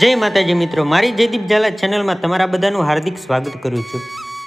જય માતાજી મિત્રો, મારી જયદીપ ઝાલા ચેનલમાં તમારા બધાનું હાર્દિક સ્વાગત કરું છું.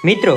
મિત્રો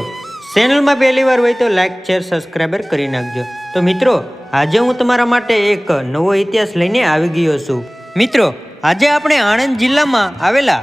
ચેનલમાં પહેલી વાર હોય તો લાઇક શેર સબસ્ક્રાઈબર કરી નાખજો. તો મિત્રો, આજે હું તમારા માટે એક નવો ઇતિહાસ લઈને આવી ગયો છું. મિત્રો, આજે આપણે આણંદ જિલ્લામાં આવેલા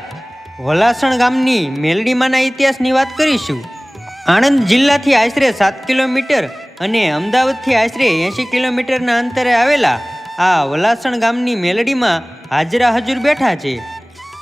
વલાસણ ગામની મેલડીમાના ઇતિહાસની વાત કરીશું. આણંદ જિલ્લાથી આશરે સાત કિલોમીટર અને અમદાવાદથી આશરે એંશી કિલોમીટરના અંતરે આવેલા આ વલાસણ ગામની મેલડીમાં હાજરા હજુર બેઠા છે.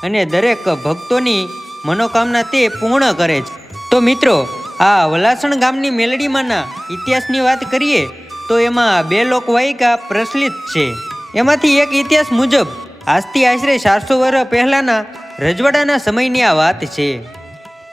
અને દરેક ભક્તોની મનોકામના તે પૂર્ણ કરે છે. તો મિત્રો, આ વલાસણ ગામની મેલડીમાંના ઇતિહાસની વાત કરીએ, તો એમાં બે લોકવાયિકા પ્રચલિત છે. એમાંથી એક ઇતિહાસ મુજબ, આજથી આશરે ચારસો વર્ષ પહેલાંના રજવાડાના સમયની આ વાત છે.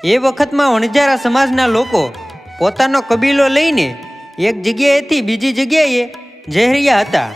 એ વખતમાં વણજારા સમાજના લોકો પોતાનો કબીલો લઈને એક જગ્યાએથી બીજી જગ્યાએ જઈ રહ્યા હતા.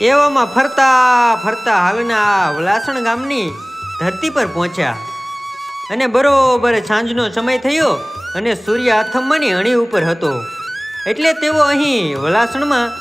એવામાં ફરતા ફરતા હાલના વલાસણ ગામની ધરતી પર પહોંચ્યા. અને બરોબર સાંજનો સમય થયો અને સૂર્ય આથમવાની અણી ઉપર હતો. એટલે તેઓ અહીં વલાસણમાં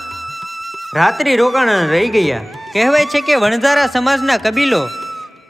રાત્રિ રોકાણ રહી ગયા. કહેવાય છે કે વણઝારા સમાજના કબીલો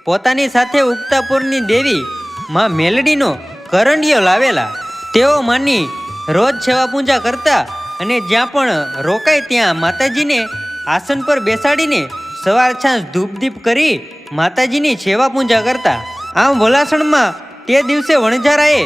પોતાની સાથે ઉગતાપુરની દેવી માં મેલડીનો કરંડિયો લાવેલા. તેઓ માની રોજ સેવા પૂજા કરતા અને જ્યાં પણ રોકાય ત્યાં માતાજીને આસન પર બેસાડીને સવાર સાંજ ધૂપદીપ કરી માતાજીની સેવા પૂજા કરતા. આમ વલાસણમાં તે દિવસે વણઝારાએ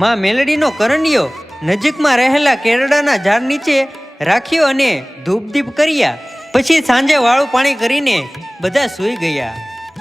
માં મેલડીનો કરંડિયો નજીકમાં રહેલા કેરડાના ઝાડ નીચે રાખ્યો અને ધૂપદીપ કર્યા. પછી સાંજે વાળું પાણી કરીને બધા સૂઈ ગયા.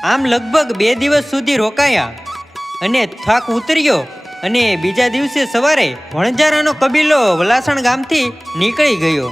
આમ લગભગ બે દિવસ સુધી રોકાયા અને થાક ઉતર્યો અને બીજા દિવસે સવારે વણઝારાનો કબીલો વલાસણ ગામથી નીકળી ગયો.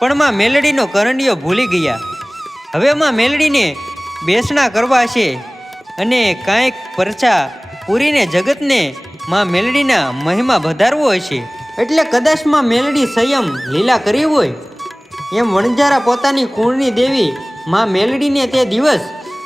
પણ માં મેલડીનો કરંડિયો ભૂલી ગયા. હવે માં મેલડીને બેસણા કરવા છે અને કાંઈક પરચા પૂરીને જગતને માં મેલડીના મહિમા વધારવો હશે એટલે કદાચમાં મેલડી સંયમ લીલા કરી હોય. એમ વણજારા પોતાની કુળની દેવી માં મેલડીને તે દિવસ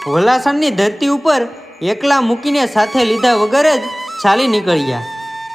વલાસણની ધરતી ઉપર એકલા મૂકીને સાથે લીધા વગર જ ચાલી નીકળ્યા.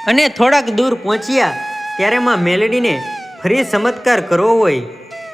અને થોડાક દૂર પહોંચ્યા ત્યારે માં મેલડીને ફરી ચમત્કાર કરવો હોય.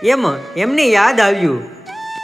એમ એમને યાદ આવ્યું.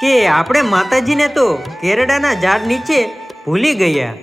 કે આપણે માતાજીને તો કેરડાના ઝાડ નીચે ભૂલી ગયા.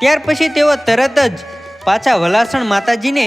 ત્યાર પછી તેઓ તરત જ પાછા વલાસણ માતાજીને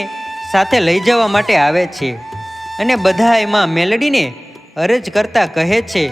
સાથે લઈ જવા માટે આવે છે અને બધા એમાં મેલડીને અરજ કરતા કહે છે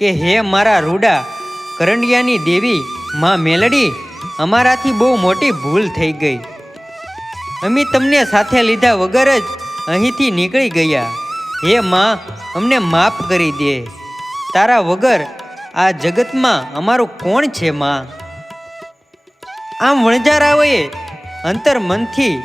કે, હે મારા રૂડા કરંડિયાની દેવી માં મેલડી, અમારાથી બહુ મોટી ભૂલ થઈ ગઈ. અમે તમને સાથે લીધા વગર જ અહીંથી નીકળી ગયા. હે માં, અમને માફ કરી દે. તારા વગર આ જગતમાં અમારું કોણ છે, માં? આમ વણજારાઓએ અંતર મનથી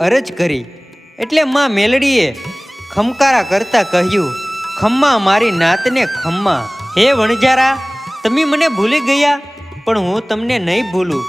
અરજ કરી. એટલે માં મેલડીએ ખમકારા કરતા કહ્યું, ખમ્મા મારી નાતને ખમ્મા. હે વણજારા તમે મને ભૂલી ગયા? પણ હું તમને નહીં ભૂલું.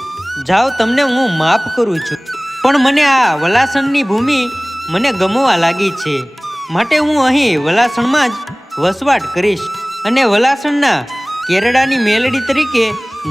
જાઓ તમને હું માફ કરું છું. પણ મને આ વલાસણની ભૂમિ મને ગમવા લાગી છે. માટે હું અહીં વલાસણમાં જ વસવાટ કરીશ અને વલાસણના કેરડાની મેલડી તરીકે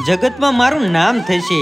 જગતમાં મારું નામ થશે.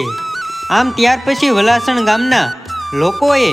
આમ ત્યાર પછી વલાસણ ગામના લોકોએ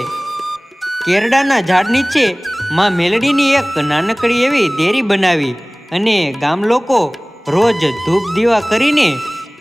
કેરડાના ઝાડ નીચે માં મેલડીની એક નાનકડી એવી દેરી બનાવી અને ગામ લોકો રોજ ધૂપ દીવા કરીને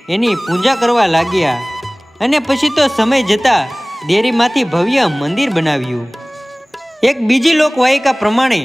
એની પૂજા કરવા લાગ્યા. અને પછી તો સમય જતાં દેરીમાંથી ભવ્ય મંદિર બનાવ્યું. એક બીજી લોકવાયિકા પ્રમાણે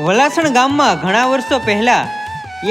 વલાસણ ગામમાં ઘણા વર્ષો પહેલા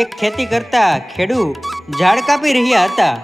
એક ખેતી કરતા ખેડૂ ઝાડ કાપી રહ્યા હતા.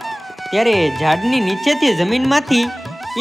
ત્યારે ઝાડની નીચેથી જમીનમાંથી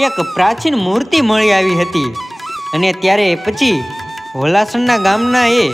એક પ્રાચીન મૂર્તિ મળી આવી હતી. અને ત્યારે પછી વલાસણના ગામના એ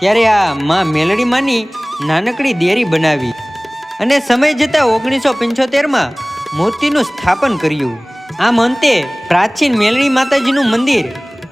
ત્યારે આ મા મેલડીમાંની નાનકડી દેરી બનાવી અને સમય જતાં ઓગણીસો પંચોતેરમાં મૂર્તિનું સ્થાપન કર્યું. આમ અંતે પ્રાચીન મેલડી માતાજીનું મંદિર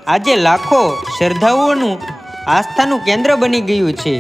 આજે લાખો શ્રદ્ધાળુઓનું આસ્થાનું કેન્દ્ર બની ગયું છે.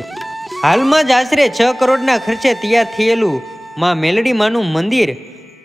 હાલમાં જ આશરે છ કરોડના ખર્ચે તૈયાર થયેલું માં મેલડીમાનું મંદિર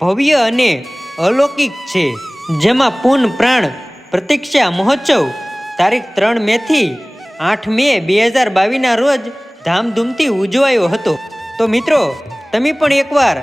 ભવ્ય અને અલૌકિક છે, જેમાં પૂન પ્રાણ પ્રતીક્ષા મહોત્સવ તારીખ ત્રણ મેથી આઠ મે બે હજાર બાવીસના રોજ ધામધૂમથી ઉજવાયો હતો. તો મિત્રો, તમે પણ એકવાર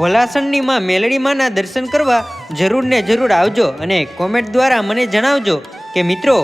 વલાસણની માં મેલડીમાના દર્શન કરવા જરૂર ને જરૂર આવજો અને કોમેન્ટ દ્વારા મને જણાવજો કે મિત્રો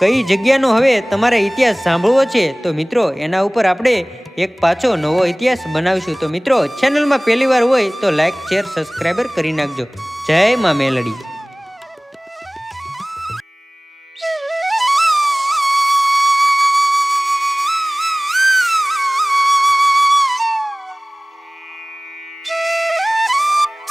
કઈ જગ્યાનો હવે તમારે ઇતિહાસ સાંભળવો છે? તો મિત્રો, એના ઉપર આપણે એક પાછો નવો ઇતિહાસ બનાવીશું. તો મિત્રો ચેનલમાં પહેલીવાર હોય તો લાઇક શેર સબસ્ક્રાઈબર કરી નાખજો. જય મા મેલડી.